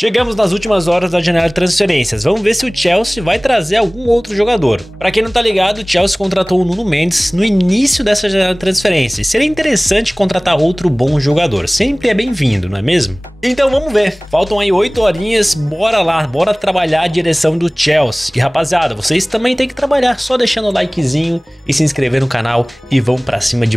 Chegamos nas últimas horas da janela de transferências. Vamos ver se o Chelsea vai trazer algum outro jogador. Para quem não tá ligado, o Chelsea contratou o Nuno Mendes no início dessa janela de transferências. Seria interessante contratar outro bom jogador. Sempre é bem-vindo, não é mesmo? Então vamos ver. Faltam aí 8 horinhas. Bora lá, bora trabalhar a direção do Chelsea. E rapaziada, vocês também têm que trabalhar só deixando o likezinho e se inscrever no canal e vão para cima de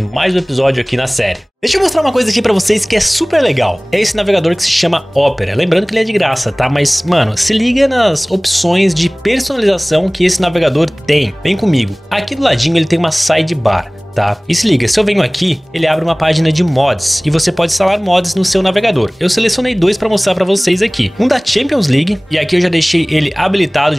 mais um episódio aqui na série. Deixa eu mostrar uma coisa aqui pra vocês que é super legal. É esse navegador que se chama Opera. Lembrando que ele é de graça, tá? Mas, mano, se liga nas opções de personalização que esse navegador tem. Vem comigo. Aqui do ladinho ele tem uma sidebar tá? E se liga, se eu venho aqui, ele abre uma página de mods e você pode instalar mods no seu navegador. Eu selecionei dois para mostrar para vocês aqui. Um da Champions League e aqui eu já deixei ele habilitado,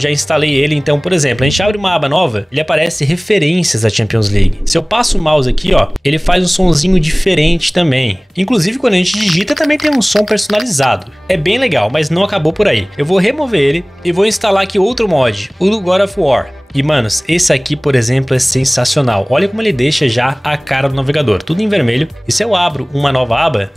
já instalei ele. Então, por exemplo, a gente abre uma aba nova, ele aparece referências da Champions League. Se eu passo o mouse aqui, ó, ele faz um sonzinho diferente também. Inclusive, quando a gente digita, também tem um som personalizado. É bem legal, mas não acabou por aí. Eu vou remover ele e vou instalar aqui outro mod, o do God of War. E, manos, esse aqui, por exemplo, é sensacional. Olha como ele deixa já a cara do navegador, tudo em vermelho. E se eu abro uma nova aba,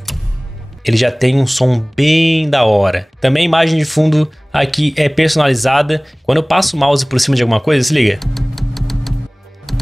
ele já tem um som bem da hora. Também a imagem de fundo aqui é personalizada. Quando eu passo o mouse por cima de alguma coisa, se liga.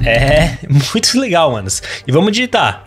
É muito legal, manos. E vamos digitar.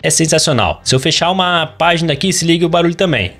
É sensacional. Se eu fechar uma página aqui, se liga o barulho também.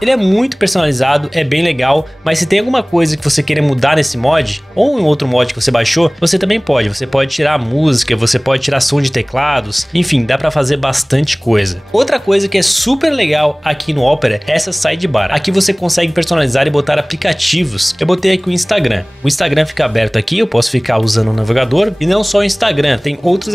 Ele é muito personalizado, é bem legal, mas se tem alguma coisa que você queira mudar nesse mod, ou em outro mod que você baixou, você também pode. Você pode tirar música, você pode tirar som de teclados, enfim, dá para fazer bastante coisa. Outra coisa que é super legal aqui no Opera é essa sidebar. Aqui você consegue personalizar e botar aplicativos. Eu botei aqui o Instagram. O Instagram fica aberto aqui, eu posso ficar usando o navegador, e não só o Instagram, tem outros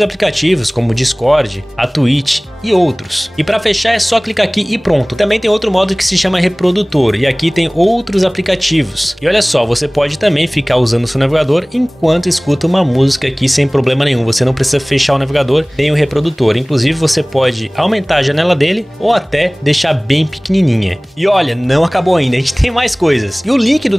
aplicativos como o Discord, a Twitch e outros. E para fechar é só clicar aqui e pronto. Também tem outro modo que se chama reprodutor e aqui tem outros aplicativos. E olha só, você pode também ficar usando o seu navegador enquanto escuta uma música aqui sem problema nenhum. Você não precisa fechar o navegador nem o reprodutor. Inclusive você pode aumentar a janela dele ou até deixar bem pequenininha. E olha, não acabou ainda, a gente tem mais coisas. E o link do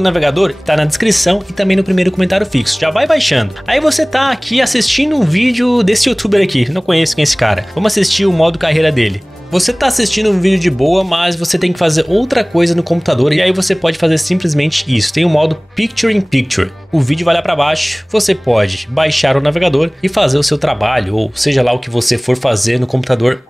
navegador está na descrição e também no primeiro comentário fixo. Já vai baixando. Aí você tá aqui assistindo um vídeo desse youtuber aqui. Não conheço quem é esse cara. Vamos assistir o modo carreira dele. Você está assistindo um vídeo de boa, mas você tem que fazer outra coisa no computador e aí você pode fazer simplesmente isso. Tem o modo Picture in Picture. O vídeo vai lá para baixo, você pode baixar o navegador e fazer o seu trabalho, ou seja lá o que você for fazer no computador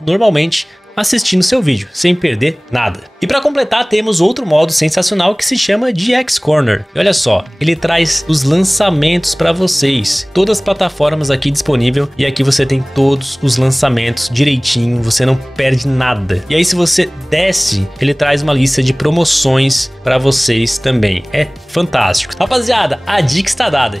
normalmente assistindo seu vídeo, sem perder nada. E para completar, temos outro modo sensacional que se chama GX Corner. E olha só, ele traz os lançamentos para vocês. Todas as plataformas aqui disponível e aqui você tem todos os lançamentos direitinho, você não perde nada. E aí se você desce, ele traz uma lista de promoções para vocês também. É fantástico. Rapaziada, a dica está dada.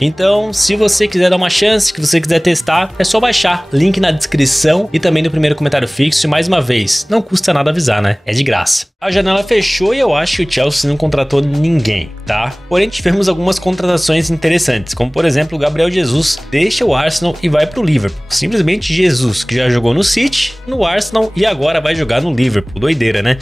Então, se você quiser dar uma chance, que você quiser testar, é só baixar. Link na descrição e também no primeiro comentário fixo. E mais uma vez, não custa nada avisar, né? É de graça. A janela fechou e eu acho que o Chelsea não contratou ninguém, tá? Porém, tivemos algumas contratações interessantes, como por exemplo o Gabriel Jesus deixa o Arsenal e vai pro Liverpool. Simplesmente Jesus, que já jogou no City, no Arsenal e agora vai jogar no Liverpool. Doideira, né?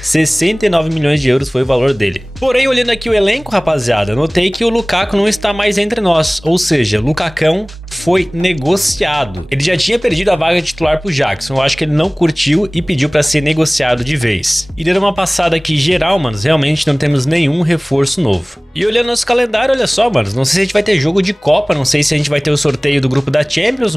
69 milhões de euros foi o valor dele. Porém, olhando aqui o elenco, rapaziada, notei que o Lukaku não está mais entre nós, ou seja, Lukakão foi negociado. Ele já tinha perdido a vaga titular pro Jackson, eu acho que ele não curtiu e pediu para ser negociado de vez. E dando uma passada aqui geral, manos, realmente não temos nenhum reforço novo. E olhando nosso calendário, olha só, manos, não sei se a gente vai ter jogo de Copa, não sei se a gente vai ter o sorteio do grupo da Champions,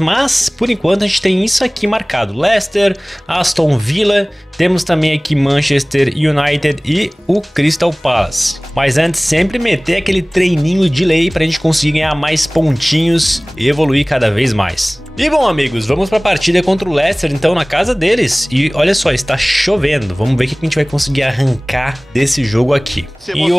mas por enquanto a gente tem isso aqui marcado. Leicester, Aston Villa, temos também aqui Manchester United e o Crystal Palace. Mas antes, sempre meter aquele treininho de lei para a gente conseguir ganhar mais pontinhos e evoluir cada vez mais. E bom, amigos, vamos para a partida contra o Leicester, então, na casa deles. E olha só, está chovendo. Vamos ver o que a gente vai conseguir arrancar desse jogo aqui. E o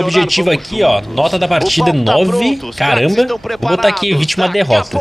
objetivo aqui, ó, nota da partida 9. Tá Caramba, vou botar aqui vítima derrota.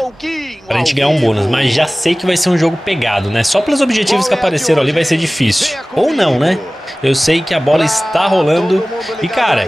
Pra gente ganhar um bônus, mas já sei que vai ser um jogo pegado, né? Só pelos objetivos que apareceram ali vai ser difícil. Ou não, né? Eu sei que a bola está rolando. E, cara,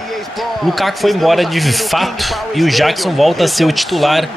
o Lukaku foi embora de fato e o Jackson volta a ser o titular,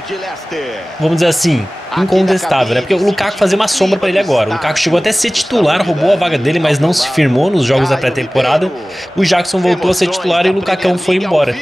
vamos dizer assim, incontestável, né? Porque o Lukaku fazia uma sombra para ele agora. O Lukaku chegou até a ser titular, roubou a vaga dele, mas não se firmou nos jogos da pré-temporada. O Jackson voltou a ser titular e o Lukakão foi embora.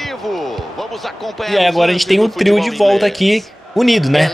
E aí agora a gente tem o trio de volta aqui, unido, né?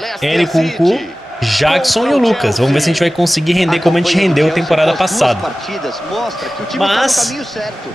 O Cu Jackson e o Lucas. Vamos ver se a gente vai conseguir render como a gente rendeu a temporada passada. Mas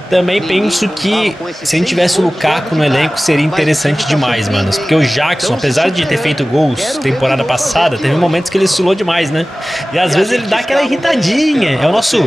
também penso que se a gente tivesse o Lukaku no elenco seria interessante demais, manos. Porque o Jackson, apesar de ter feito gols temporada passada, teve momentos que ele sulou demais, né? E às vezes ele dá aquela irritadinha. É o nosso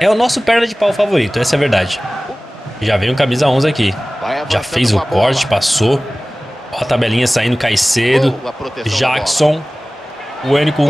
é o nosso perna de pau favorito, essa é a verdade. Já veio um camisa 11 aqui. Já fez o corte, passou. Ó a tabelinha saindo, Caicedo, Jackson, o único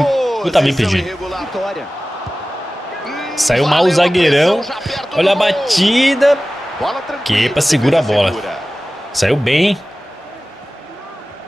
tá bem pedido. Saiu mal o zagueirão. Olha a batida. Kepa segura a bola. Saiu bem.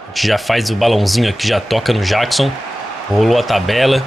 A gente já faz o balãozinho aqui, já toca no Jackson. Rolou a tabela.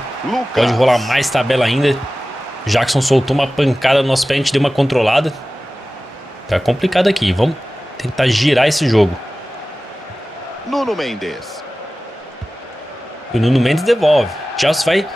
Pode rolar mais tabela ainda. Jackson soltou uma pancada no nosso pé, a gente deu uma controlada. Tá complicado aqui. Vamos tentar girar esse jogo. Nuno Mendes. O Nuno Mendes devolve. Chelsea vai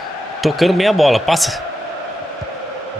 tocando bem a bola. Passa.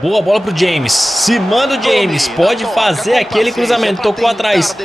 Boa bola pro James. Se manda o James. Pode fazer aquele cruzamento. Tocou atrás.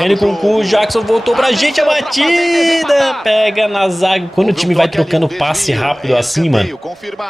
Ele com o Jackson voltou pra gente. A batida. Pega na zaga. Quando o time vai trocando passe rápido assim, mano.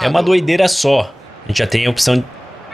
É uma doideira só. A gente já tem a opção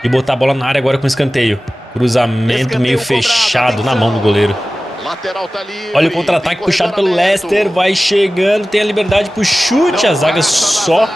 de botar a bola na área agora com escanteio. Cruzamento meio fechado na mão do goleiro. Tá Olha o contra-ataque puxado pelo Leicester. Vai chegando, tem a liberdade pro chute. A zaga só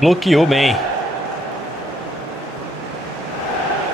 bloqueou bem.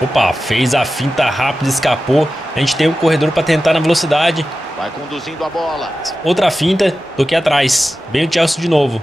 Opa, fez a finta rápida, escapou. A gente tem um corredor para tentar na velocidade. Vai conduzindo a bola. Outra finta, toquei atrás. Bem o Chelsea de novo.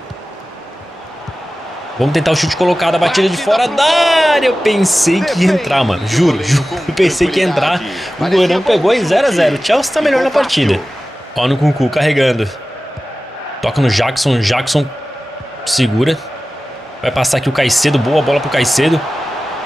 Vamos tentar o chute colocado, a batida de fora da área. Eu pensei que ia entrar, mano. Juro, juro. Eu pensei que ia entrar. O goleirão pegou em 0x0. O Chelsea tá melhor na partida. Ó no Kunku carregando. Toca no Jackson. Jackson segura. Vai passar aqui o Caicedo. Boa bola pro Caicedo.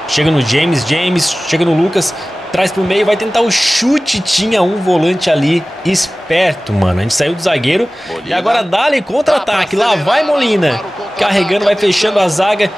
Chega no James. James. Chega no Lucas traz pro meio, vai tentar o chute. Tinha um volante ali esperto, mano. A gente saiu do zagueiro Molina. e agora dá-lhe contra-ataque. Lá vai Molina. Carregando, vai fechando a zaga.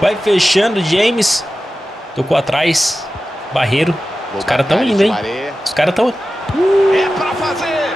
Vai fechando James. Tocou atrás. Barreiro. Os caras estão indo, hein? Os caras estão. É pra fazer!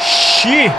Xi!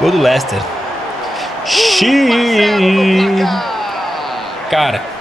Gol do Leicester. Xi! Cara,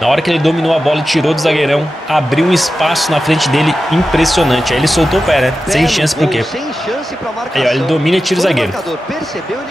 na hora que ele dominou a bola e tirou do zagueirão, abriu um espaço na frente dele impressionante. Aí ele soltou o pé, né? Sem chance pro quê? Aí, ó, ele domina e tira o zagueiro.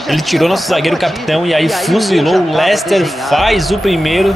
Ele tirou nosso zagueiro capitão e aí fuzilou. O Leicester faz o primeiro.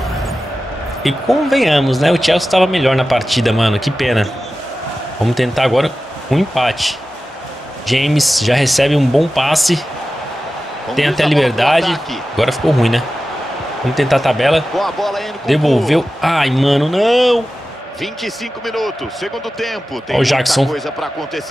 E convenhamos, né? O Chelsea estava melhor na partida, mano. Que pena. Vamos tentar agora um empate. James já recebe um bom passe. Tem até liberdade. Agora ficou ruim, né? Vamos tentar a tabela. Devolveu. Ai, mano, não. 25 minutos, segundo tempo. Tem Ó o Jackson.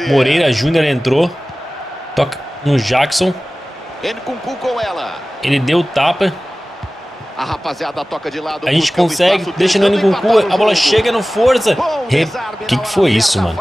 Moreira Júnior entrou. Toca no Jackson. Ele deu tapa. A rapaziada toca de lado. A gente consegue, deixa no Nkunku, a bola chega no força. O que, que foi isso, mano?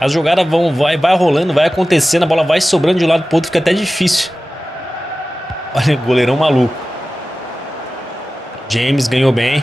As jogadas vão, vai, vai rolando, vai acontecendo, a bola vai sobrando de um lado pro outro, fica até difícil. Olha, goleirão maluco. James ganhou bem.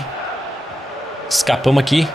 Escapamos aqui.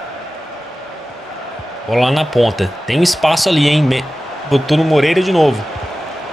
Bola lá na ponta. Tem um espaço ali, hein? Botou no Moreira de novo.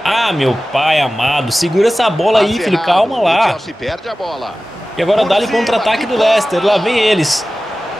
Ah, meu pai amado. Segura essa bola aí, filho. Calma lá. E agora dá-lhe contra-ataque do Leicester. Lá vem eles.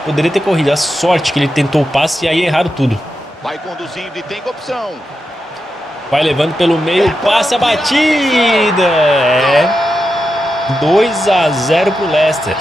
Poderia ter corrido. A sorte que ele tentou o passe e aí erraram tudo. Vai conduzindo e tem opção. Vai levando pelo meio. Passe a batida. É. 2 a 0 pro Leicester.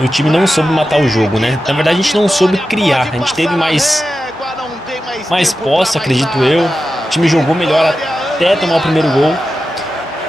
O time não soube matar o jogo, né? Na verdade, a gente não soube criar. A gente teve mais, mais posse, acredito eu. O time jogou melhor até tomar o primeiro gol.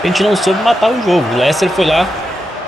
A gente não soube matar o jogo. O Leicester foi lá,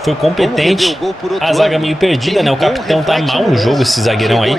foi competente. A zaga meio perdida, né? O capitão tá mal no jogo, esse zagueirão aí.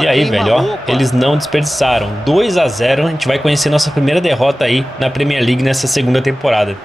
E aí, velho, ó, eles não desperdiçaram. 2 a 0 a gente vai conhecer nossa primeira derrota aí na Premier League nessa segunda temporada.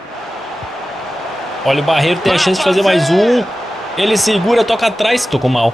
Olha, o Barreiro tem a chance de fazer mais um. Ele segura, toca atrás. Tocou mal.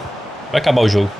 Vai acabar o jogo.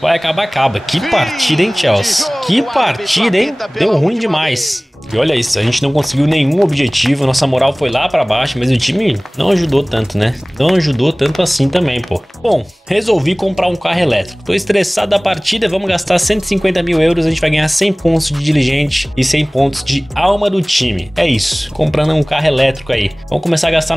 Vai acabar, acaba. Que partida, hein, Chelsea? Que partida, hein? Deu ruim demais. E olha isso, a gente não conseguiu nenhum objetivo, nossa moral foi lá pra baixo, mas o time não ajudou tanto, né? Não ajudou tanto assim também, pô. Bom, resolvi comprar um carro elétrico. Tô estressado da partida, vamos gastar 150 mil euros, a gente vai ganhar 100 pontos de diligente e 100 pontos de alma do time. É isso, comprando um carro elétrico aí. Vamos começar a gastar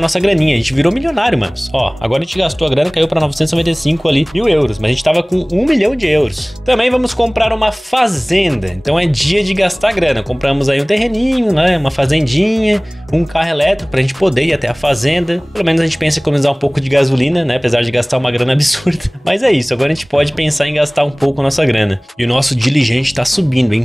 nossa graninha, a gente virou milionário, mano. Ó, agora a gente gastou a grana, caiu pra 995 ali mil euros, mas a gente tava com um milhão de euros. Também vamos comprar uma fazenda, então é dia de gastar grana. Compramos aí um terreninho, né? Uma fazendinha, um carro elétrico pra gente poder ir até a fazenda. Pelo menos a gente pensa em economizar um pouco de gasolina, né? Apesar de gastar uma grana absurda. Mas é isso, agora a gente pode pensar em gastar um pouco nossa grana. E o nosso diligente tá subindo em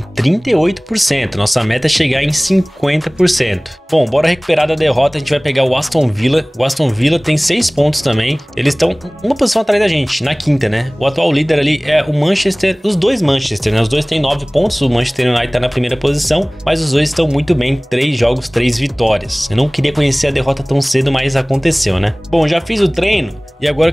38%. Nossa meta é chegar em 50%. Bom, bora recuperar da derrota. A gente vai pegar o Aston Villa. O Aston Villa tem 6 pontos também. Eles estão uma posição atrás da gente, na quinta, né? O atual líder ali é o Manchester, os dois Manchester, né? Os dois têm 9 pontos. O Manchester United tá na primeira posição, mas os dois estão muito bem, três jogos, três vitórias. Eu não queria conhecer a derrota tão cedo, mas aconteceu, né? Bom, já fiz o treino e agora eu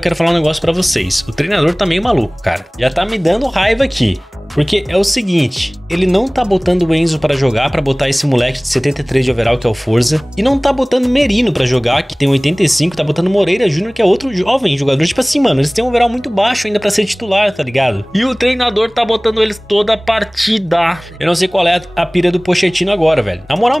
quero falar um negócio para vocês. O treinador tá meio maluco, cara. Já tá me dando raiva aqui. Porque é o seguinte, ele não tá botando o Enzo para jogar, para botar esse moleque de 73 de overall que é o Forza, e não tá botando Merino para jogar, que tem 85, tá botando Moreira Júnior, que é outro jovem jogador. Tipo assim, mano, eles têm um overall muito baixo ainda para ser titular, tá ligado? E o treinador tá botando eles toda a partida. Eu não sei qual é a pira do Pochettino agora, velho. Na moral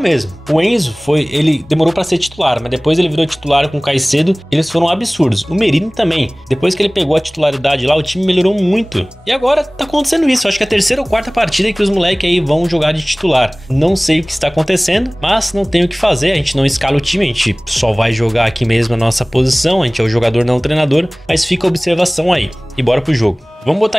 mesmo. O Enzo foi, ele demorou para ser titular, mas depois ele virou titular com o Caicedo, eles foram absurdos. O Merino também. Depois que ele pegou a titularidade lá, o time melhorou muito. E agora tá acontecendo isso. Acho que é a terceira ou quarta partida que os moleques aí vão jogar de titular. Não sei o que está acontecendo, mas não tem o que fazer. A gente não escala o time, a gente só vai jogar aqui mesmo a nossa posição. A gente é o jogador, não o treinador. Mas fica a observação aí. E bora pro jogo. Vamos botar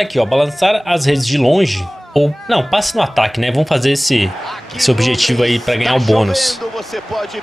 aqui, ó, balançar as redes de longe ou não, passe no ataque, né? Vamos fazer esse, esse objetivo aí para ganhar o bônus.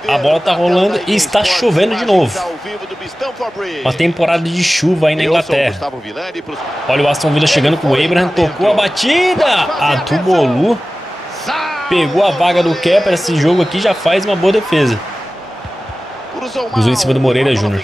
A bola tá rolando e está chovendo de novo. Uma temporada de chuva aí na Inglaterra. Olha o Aston Villa chegando com o Abraham, tocou a batida. A Tubolu pegou a vaga do Kepper. Esse jogo aqui já faz uma boa defesa. Cruzou em cima do Moreira Júnior.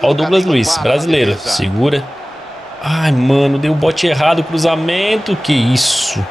Olha o Douglas Luiz, brasileiro. Segura. Ai, mano, deu o bote errado, cruzamento. Que isso.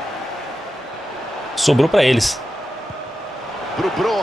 Sobrou pra eles.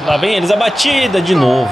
Lá vem eles, a batida de novo.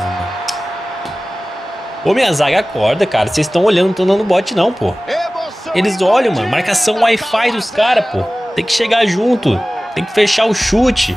Ô, minha zaga, acorda, cara. Vocês estão olhando, não estão dando bote não, pô. Eles olham, mano. Marcação Wi-Fi dos caras, pô. Tem que chegar junto. Tem que fechar o chute.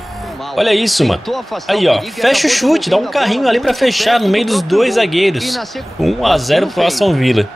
Olha isso, mano. Aí, ó. Fecha o chute. Dá um carrinho ali pra fechar no meio dos dois zagueiros. 1 a 0 pro Aston Villa.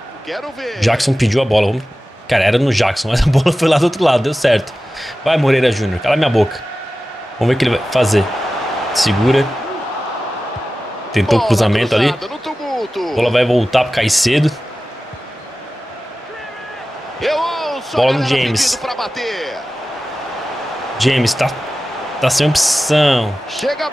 Jackson pediu a bola. Cara, era no Jackson, mas a bola foi lá do outro lado, deu certo. Vai, Moreira Júnior, cala minha boca. Vamos ver o que ele vai fazer. Segura. Tentou o cruzamento ali. A bola vai voltar pro Caicedo. Bola no James. James tá Tá sem opção.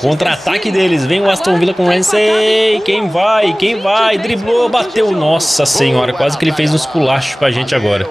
Contra-ataque deles. Vem o Aston Villa com o Ramsey. Quem vai? Quem vai? Driblou, bateu. Nossa senhora, quase que ele fez um esculacho com a gente agora.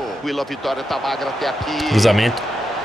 Cruzamento.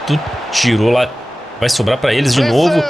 Tu tirou lá. Vai sobrar pra eles de novo.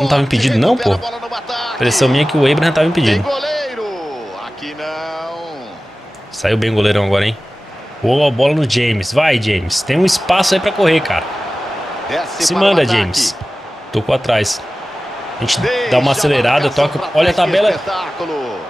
Não tava impedido não, pô. Pressão minha que o Abraham tava impedido. Saiu bem o goleirão agora, hein? Boa bola no James. Vai, James. Tem um espaço aí pra correr, cara. Se manda, James. Tocou atrás. A gente dá uma acelerada, toca. Olha a tabela.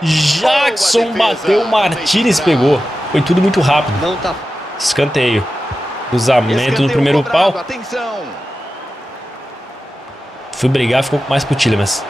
Jackson bateu, Martinez pegou. Foi tudo muito rápido. Tá- Escanteio. Cruzamento no primeiro pau. Fui brigar, ficou mais pro Tillemans.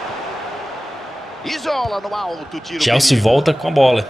Chelsea volta com a bola.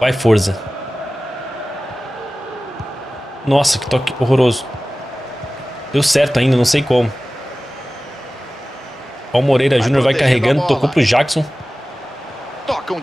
Vai, Forza. Nossa, que toque horroroso. Deu certo ainda, não sei como. Ó, o Moreira Júnior vai carregando, tocou pro Jackson.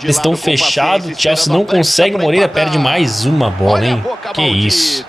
Eles estão fechados, Chelsea não consegue, Moreira perde mais uma bola, hein? Que isso.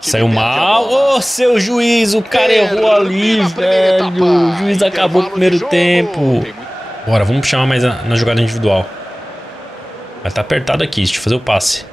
Saiu mal. Ô, oh, seu juiz, o cara errou ali, velho. O juiz acabou o primeiro tempo. Bora, vamos chamar mais na jogada individual. Mas tá apertado aqui, deixa eu fazer o passe.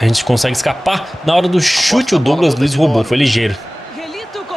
A gente consegue escapar. Na hora do chute, o Douglas Luiz roubou. Foi ligeiro.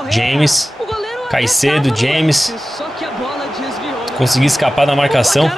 James. Caicedo, James. Consegui escapar da marcação.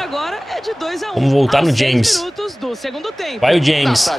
Vamos voltar no James. Vai o James.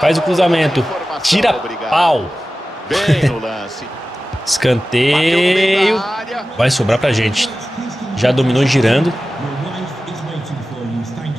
Faz o cruzamento. Tira pau. Escanteio. Vai sobrar pra gente. Já dominou girando.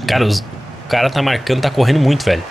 Cara, os, o cara tá marcando, tá correndo muito, velho.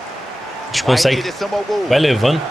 Gente consegue. Vai levando.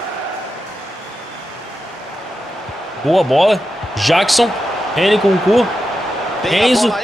Boa bola. Jackson. N com o cu. Enzo.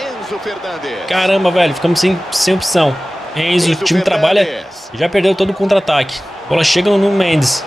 Caramba, velho. Ficamos sem, sem opção. Enzo, o time trabalha. Já perdeu todo o contra-ataque. Bola chega no Mendes.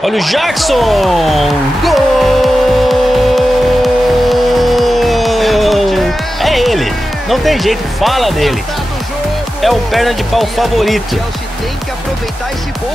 Olha o Jackson! Gol! É ele. Não tem jeito. Fala dele. É o perna de pau favorito.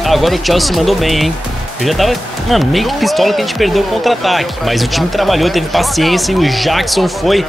Agora o Chelsea mandou bem, hein? Eu já tava, mano, meio que pistola que a gente perdeu o contra-ataque. Mas o time trabalhou, teve paciência e o Jackson foi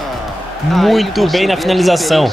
muito bem na finalização.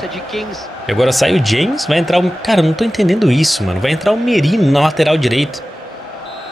E agora sai o James, vai entrar o... Cara, eu não tô entendendo isso, mano. Vai entrar o Merino na lateral direito.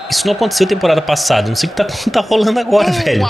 Isso não aconteceu temporada passada. Não sei o que tá, tá rolando agora, velho.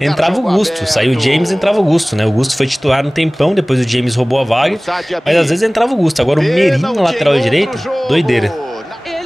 Entrava o Gusto. Saiu o James, entrava o Gusto, né? O Gusto foi titular um tempão, depois o James roubou a vaga. Mas às vezes entrava o Gusto. Agora o Merino na lateral direita, doideira.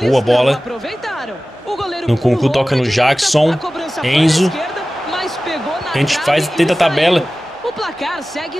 Boa bola. No Kunku toca no Jackson. Enzo. A gente faz, tenta a tabela.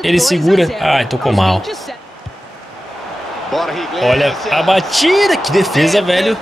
Ele segura. Ai, tocou mal. Olha a batida. Que defesa, velho.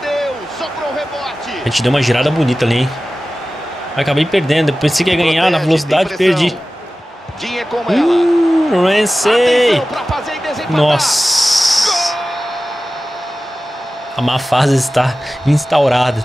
A gente deu uma girada bonita ali, hein? Acabei perdendo. Pensei que ia ganhar na velocidade, perdi. Hum, Ramsey. Nossa. A má fase está instaurada.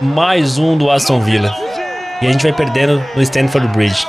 Mais um do Aston Villa. E a gente vai perdendo no Stanford Bridge.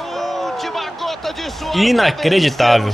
Inacreditável.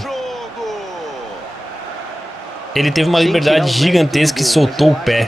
Ele teve uma liberdade gigantesca e soltou o pé.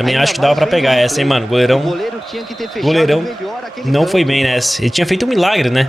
Também acho que dava pra pegar essa, hein, mano. Goleirão. Goleirão não foi bem nessa. Ele tinha feito um milagre, né?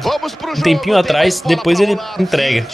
Um tempinho atrás, depois ele entrega.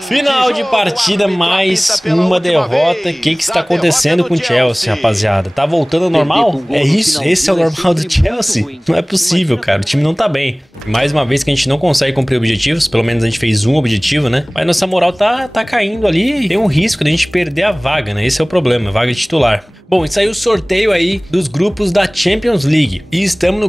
Final de partida, mais uma derrota. O que, que está acontecendo com o Chelsea, rapaziada? Tá voltando ao normal? É isso? Esse é o normal do Chelsea? Não é possível, cara. O time não tá bem. Mais uma vez que a gente não consegue cumprir objetivos. Pelo menos a gente fez um objetivo, né? Mas nossa moral tá, tá caindo ali. Tem um risco de a gente perder a vaga, né? Esse é o problema, vaga titular. Bom, isso aí o sorteio aí dos grupos da Champions League. E estamos no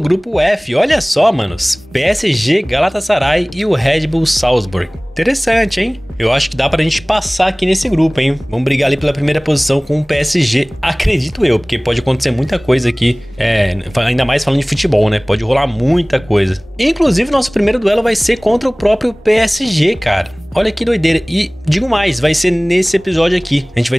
grupo F. Olha só, manos. PSG, Galatasaray e o Red Bull Salzburg. Interessante, hein? Eu acho que dá pra gente passar aqui nesse grupo, hein? Vamos brigar ali pela primeira posição com o PSG, acredito eu, porque pode acontecer muita coisa aqui, é, ainda mais falando de futebol, né? Pode rolar muita coisa. Inclusive, nosso primeiro duelo vai ser contra o próprio PSG, cara. Olha que doideira. E digo mais, vai ser nesse episódio aqui. A gente vai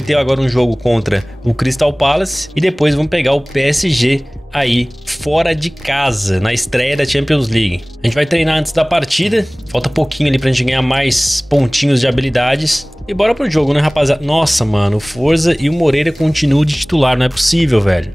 ter agora um jogo contra o Crystal Palace e depois vamos pegar o PSG aí fora de casa, na estreia da Champions League. A gente vai treinar antes da partida, falta pouquinho ali pra gente ganhar mais pontinhos de habilidades. E bora pro jogo, né, rapaziada? Nossa, mano, o Forza e o Moreira continuam de titular, não é possível, velho.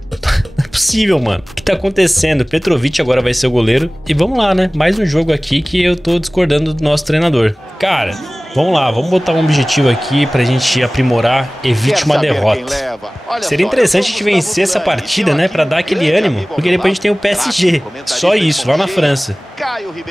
Possível, mano. O que tá acontecendo? Petrovic agora vai ser o goleiro. E vamos lá, né? Mais um jogo aqui que eu tô discordando do nosso treinador. Cara, Vamos lá, vamos botar um objetivo aqui pra gente aprimorar, evite uma derrota. Seria interessante a gente vencer essa partida, né, pra dar aquele ânimo, porque depois a gente tem o PSG, só isso, lá na França.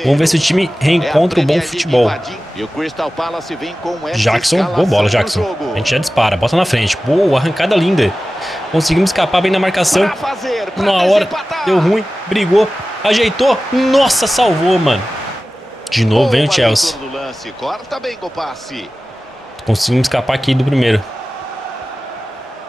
Vamos ver se o time reencontra o bom futebol. Jackson, boa bola, Jackson. A gente já dispara, bota na frente. Boa, arrancada linda. Conseguimos escapar bem na marcação. Uma hora, deu ruim, brigou, ajeitou. Nossa, salvou, mano. De novo vem o Chelsea. Conseguimos escapar aqui do primeiro.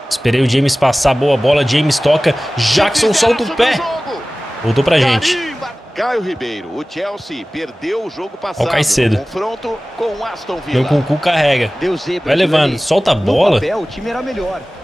Esperei o James passar, boa bola, James toca, Jackson solta o pé. Voltou pra gente. Caio Ribeiro, o Chelsea perdeu o jogo passado. Ó o Caicedo. Confronto com Aston Villa. Meu Kunku carrega. Vai levando, solta a bola.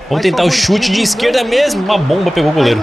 Vamos tentar o chute de esquerda mesmo. Uma bomba pegou o goleiro.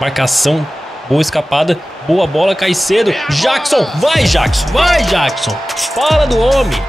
Marcação Boa escapada, boa bola, Caicedo. Jackson, vai Jackson, vai Jackson. Fala do homem.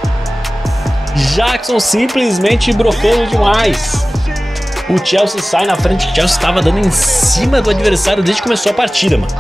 Jackson simplesmente brocando demais. O Chelsea sai na frente. O Chelsea estava dando em cima do adversário desde que começou a partida, mano.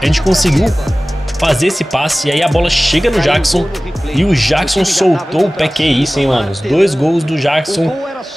A gente conseguiu fazer esse passe e aí a bola chega no Jackson e o Jackson soltou o pé. Que isso, hein, mano? Os dois gols do Jackson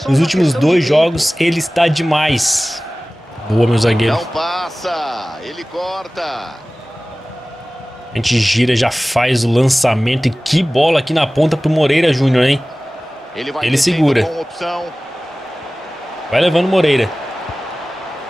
nos últimos dois jogos, ele está demais. Boa, meu zagueiro. Não passa, ele corta. A gente gira, já faz o lançamento. E que bola aqui na ponta pro Moreira Júnior, hein? Ele, ele segura. Vai levando Moreira.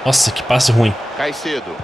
Nossa, que passe ruim. Caicedo.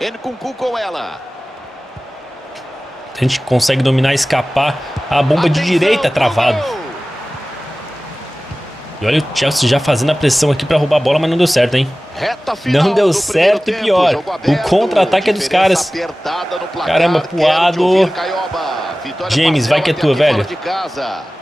Nkunku com ela. A gente consegue dominar, escapar. A bomba de Atenção, direita travado. gol. E olha o Chelsea já fazendo a pressão aqui pra roubar a bola, mas não deu certo, hein? Reta final Não deu certo e tempo, pior. jogo O aberto, contra-ataque é dos caras. placar, Caramba, Puado. ouvir, James, vai que é tua, velho.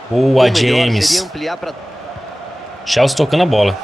Boa, James. pra Chelsea tocando a bola.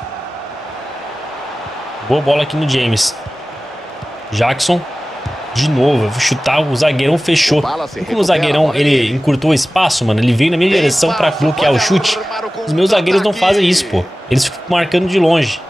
Boa bola aqui no James. Jackson. De novo, eu vou chutar, o zagueirão fechou. O E como o zagueirão ele encurtou o espaço, mano, ele veio na minha direção pra bloquear o pode chute. o Os meus zagueiros não fazem isso, pô. Eles ficam marcando de longe.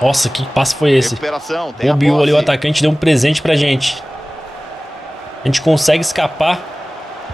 Nossa, que passe foi esse? Bobeou ali o atacante, deu um presente pra gente. A gente consegue escapar.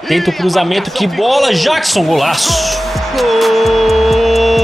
Tenta o cruzamento, que bola! Jackson, golaço! Gol!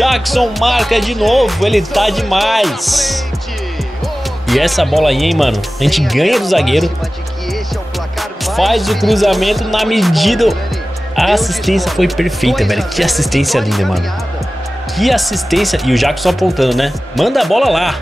Jackson marca de novo, ele tá demais. E essa bola aí, hein, mano? A gente ganha do zagueiro, faz o cruzamento na medida. A assistência foi perfeita, velho. Que assistência linda, mano. Que assistência. E o Jackson apontando, né? Manda a bola lá.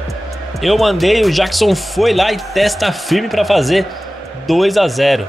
Eu mandei, o Jackson foi lá e testa firme pra fazer 2 a 0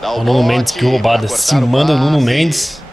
Dá O Nuno Mendes, que roubada. Se manda o Nuno. Mendes.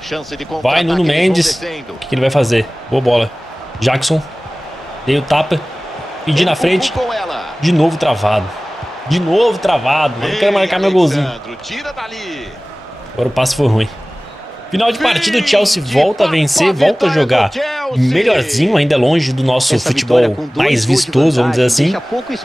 Chance de Vai, Nuno Mendes. O que, que ele vai fazer? Boa bola. Jackson. Dei o tapa. Pedi na frente. De novo travado. De novo travado. Mano, eu quero marcar meu golzinho. Alexandro, Tira dali. Agora o passe foi ruim. Final de partida, o Chelsea volta a vencer, a volta a jogar melhorzinho, ainda longe do nosso Essa futebol mais vistoso, vamos dizer assim.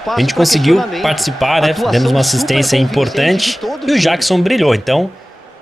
A gente conseguiu participar, né? Demos uma assistência importante e o. Jackson brilhou. Então,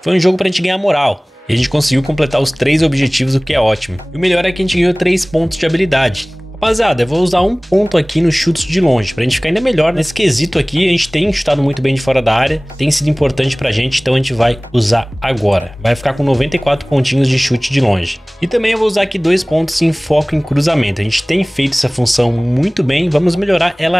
foi um jogo pra gente ganhar moral. E a gente conseguiu completar os três objetivos, o que é ótimo. E o melhor é que a gente ganhou três pontos de habilidade. Rapaziada, eu vou usar um ponto aqui nos chutes de longe, pra gente ficar ainda melhor nesse quesito aqui. A gente tem chutado muito bem de fora da área, tem sido importante pra gente, então a gente vai usar agora. Vai ficar com 94 pontinhos de chute de longe. E também eu vou usar aqui dois pontos em foco em cruzamento. A gente tem feito essa função muito bem, vamos melhorar ela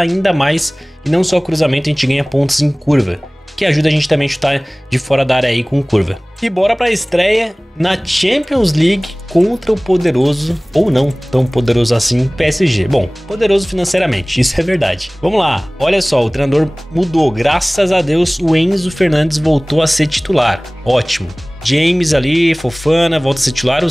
ainda mais. E não só cruzamento, a gente ganha pontos em curva que ajuda a gente também a chutar de fora da área aí com curva. E bora pra estreia na Champions League contra o poderoso, ou não tão poderoso assim, PSG. Bom, poderoso financeiramente, isso é verdade. Vamos lá, olha só, o treinador mudou, graças a Deus o Enzo Fernandes voltou a ser titular. Ótimo. James ali, Fofana, volta a ser titular. O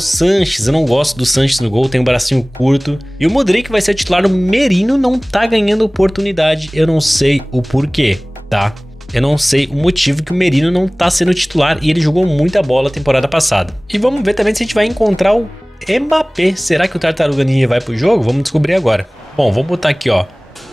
Sanches, eu não gosto do Sanches no gol, tem um bracinho curto. E o Modric vai ser titular. O Merino não tá ganhando oportunidade, eu não sei o porquê, tá? Eu não sei o motivo que o Merino não tá sendo titular e ele jogou muita bola temporada passada. E vamos ver também se a gente vai encontrar o Mbappé. Será que o Tartaruga Ninja vai pro jogo? Vamos descobrir agora. Bom, vamos botar aqui, ó.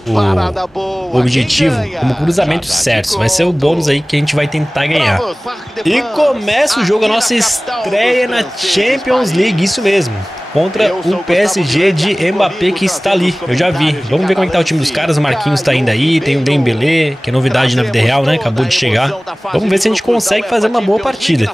O, boa. objetivo como cruzamento tá certo. Vai ser o bônus aí que a gente vai tentar ganhar. Bravo, E começa o jogo, a nossa estreia na Champions. League, isso mesmo. Contra o PSG de Grande, Mbappé que está trazendo ali. Eu já vi. Vamos ver como é que tá o time dos caras. O Marquinhos tá ainda aí. Tem o Dembélé, que é novidade na vida real, né? Acabou de chegar. Vamos ver se a gente consegue fazer uma boa partida.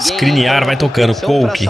Skriniar vai tocando, Coke.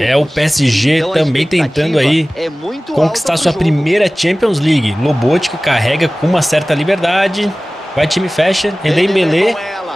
É o PSG também tentando aí é conquistar sua primeira Champions League. Lobotka carrega com uma certa liberdade. Vai time fecha. Dembélé,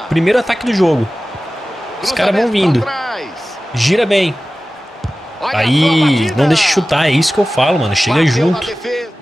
primeiro ataque do jogo. Os caras vão vindo. Gira bem. Aí, não deixa chutar, é isso que eu falo, mano. Chega junto.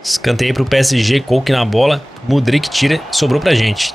Escanteio pro PSG, Coke na bola. Mudrik tira, sobrou pra gente.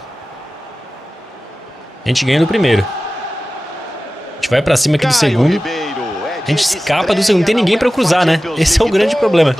A gente ganha no primeiro. A gente vai pra cima aqui do segundo. A gente escapa do segundo. Tem ninguém pra cruzar, né? Esse é o grande problema.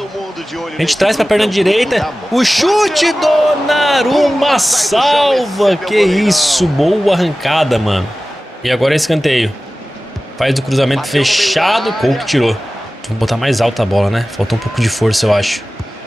A gente traz pra perna direita. O chute Donnarumma salva. Que isso, boa arrancada, mano. E agora é escanteio. Faz o cruzamento fechado. Coke tirou. Vamos botar mais alta a bola, né? Faltou um pouco de força, eu acho.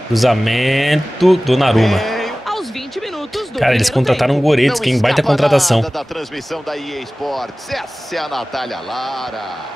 Cruzamento Donnarumma. Aos 20 minutos do Cara, eles contrataram tempo. Goretzka, hein? Baita contratação. Da transmissão da EA Sports. Essa é a Natália Lara.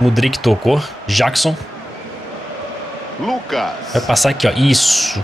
Mudrik tocou. Jackson. Lucas. Vai passar aqui, ó. Isso.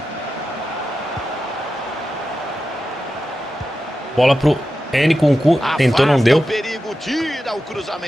Bola pro N com o cu. Tentou, não deu.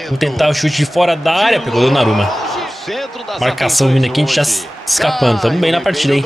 Vou tentar o chute de fora da área. Pegou o Donnarumma. Marcação vindo aqui, a gente já escapando. Tamo bem na partida, hein?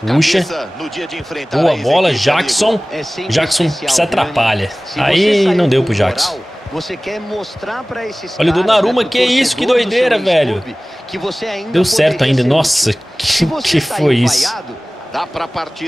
Puxa. cabeça no dia de enfrentar Boa bola, Jackson. É Jackson se atrapalha. Aí não deu pro Jackson. moral, Você quer mostrar para esses Olha o Donnarumma, né, que pro isso, que doideira, velho. ex-clube, que você ainda Deu certo ainda. Nossa, que, que foi isso?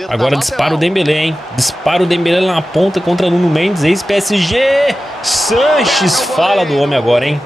Agora dispara o Dembélé, hein? Dispara o Dembélé lá na ponta contra Nuno Mendes, ex-PSG. Sanches fala do homem agora, hein?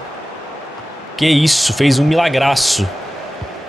Que isso, fez um milagraço.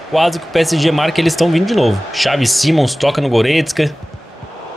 Quase que o PSG marca, eles estão vindo de novo. Xavi Simons toca no Goretzka.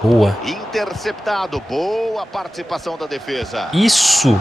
Boa. Interceptado. Boa participação da defesa. Isso.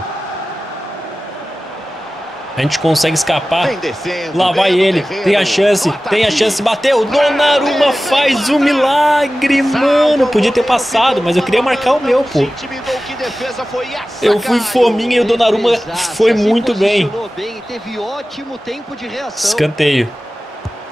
A gente consegue escapar. Lá vai ele, tem a chance, tem a chance, bateu. Donnarumma faz um milagre, mano. Podia ter passado, mas eu queria marcar o meu, pô. Eu fui fominha e o Donnarumma foi muito bem. Escanteio.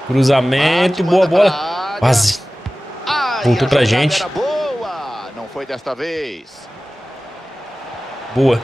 Cruzamento, boa bola. Quase. Voltou pra gente. boa. Não foi desta vez. Boa.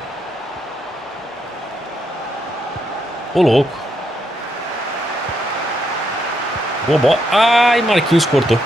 Ô, louco. Boa bola. Ai, Marquinhos cortou.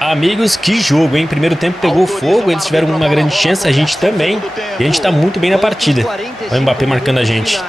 Amigos, que jogo, hein? Primeiro tempo pegou fogo, eles tiveram uma grande chance, a gente também. E a gente tá muito bem na partida. Olha o Mbappé marcando a gente.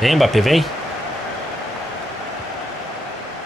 Vem, Mbappé, vem.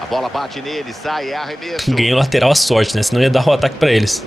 A bola bate nele, sai, é arremesso. Ganhou lateral a sorte, né? Senão ia dar o ataque pra eles.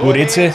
Goretzka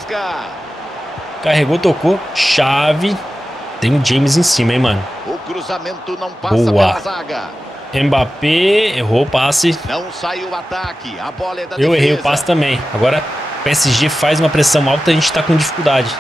carregou, tocou. Chave. Tem o James em cima, hein, mano. O cruzamento não passa Boa. pela zaga. Mbappé errou o passe. Não sai o ataque. A bola é da Eu errei o defesa. passe também. Agora PSG faz uma pressão alta e a gente tá com dificuldade.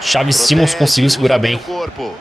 Chave Simons Protege, conseguiu segurar bem. corpo.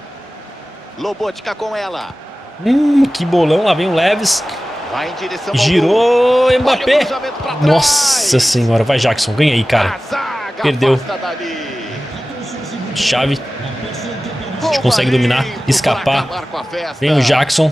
Lobotka com ela. Hum, que bolão. Lá vem o Leves. Girou. Mbappé. Nossa senhora. Vai, Jackson. Ganha aí, cara. Perdeu. afasta Chave. Gol consegue dominar, escapar. a. Vem o Jackson.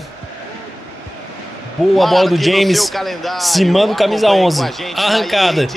Boa bola do James. calendário. Simando camisa Acompanhe 11. com a gente na Arrancada.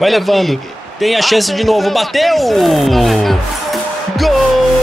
Vai levando. Tem a chance de novo. Bateu! Gol!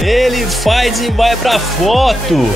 Ele faz e vai pra foto.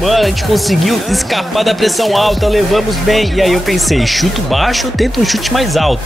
Mano, a gente conseguiu escapar da pressão alta, levamos bem. E aí eu pensei, chuto baixo ou tento um chute mais alto?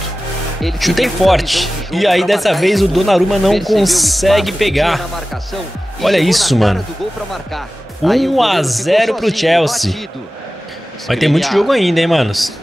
Chutei forte. E aí dessa vez o. Donnarumma não consegue pegar. Olha isso, mano. do gol pra marcar. 1 Aí o a goleiro 0 ficou pro Chelsea. Vai ter muito jogo ainda, hein, manos?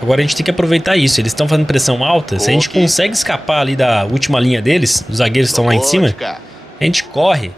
Agora a gente tem que aproveitar isso. Eles estão fazendo pressão alta. Se a gente consegue escapar ali da última linha deles, os zagueiros estão lá em cima, a gente corre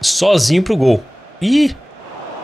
sozinho pro gol. Ih,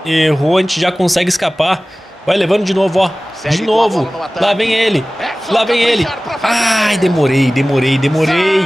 errou, a gente já consegue escapar. Vai levando de novo, ó. Segue De novo. no. Lá vem ele. É Lá vem ele. Ai, demorei, demorei, demorei.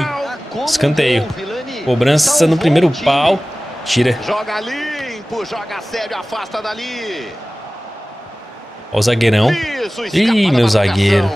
Escanteio. Cobrança Salvou no primeiro pau. Tira. Joga limpo, joga sério, afasta dali. Ó o zagueirão. Ih, meu zagueiro.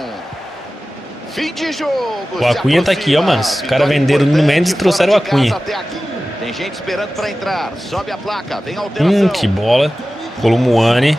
O Acunha tá aqui, ó, manos. Os caras venderam o Nuno importante Mendes e trouxeram o Acunha. Tem gente esperando pra entrar. Sobe a placa, vem alteração. Hum, que bola. Colomuani.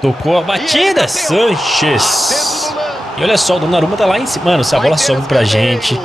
Tocou a batida. Sanches. E olha só, o Donnarumma tá lá em cima. Mano, se a bola sobe pra gente.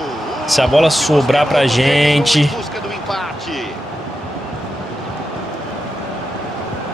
Se a bola sobrar pra gente.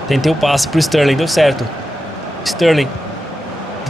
Tentei o passe pro Sterling, deu certo. Sterling.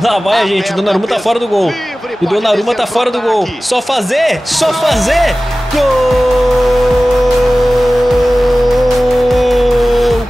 Lá vai a gente, o Donnarumma tá fora do gol. O Donnarumma tá fora do gol. Só fazer, só fazer. Gol!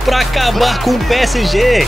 Pra acabar com o PSG.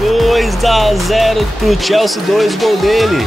2 a 0 pro Chelsea, 2 gol dele.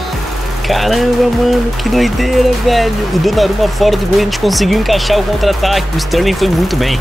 Caramba, mano, que doideira, velho. O Donnarumma fora do gol, a gente conseguiu encaixar o contra-ataque. O Sterling foi muito bem.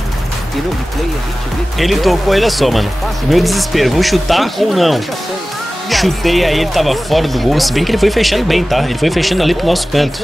Ele tocou, olha só, mano. Meu desespero, vou chutar ou não? Chutei aí, ele tava fora do gol. Se bem que ele foi fechando bem, tá? Ele foi fechando ali pro nosso canto.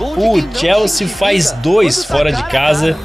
O Chelsea se faz dois tá fora de casa.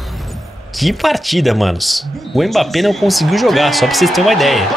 Que partida, manos. O Mbappé não conseguiu jogar, só pra vocês terem uma ideia.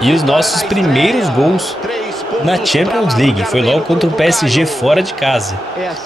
E os nossos primeiros gols na Champions League. Foi logo contra o PSG fora de casa.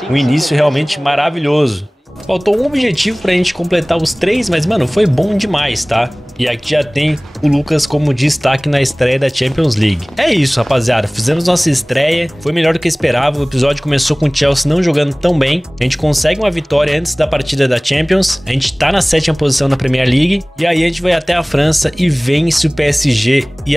Um início realmente maravilhoso. Faltou um objetivo pra gente completar os três, mas, mano, foi bom demais, tá? E aqui já tem o Lucas como destaque na estreia da Champions League. É isso, rapaziada. Fizemos nossa estreia. Foi melhor do que esperava. O episódio começou com o Chelsea não jogando tão bem. A gente consegue uma vitória antes da partida da Champions. A gente tá na sétima posição na Premier League. E aí a gente vai até a França e vence o PSG e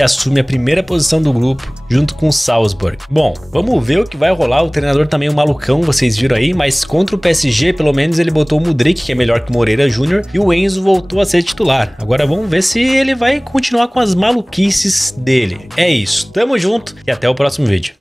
assume a primeira posição do grupo junto com o Salzburg. Bom, vamos ver o que vai rolar. O treinador também é um malucão, vocês viram aí, mas contra o PSG, pelo menos ele botou o Mudrik, que é melhor que o Moreira Júnior, e o Enzo voltou a ser titular. Agora vamos ver se ele vai continuar com as maluquices dele. É isso. Tamo junto e até o próximo vídeo.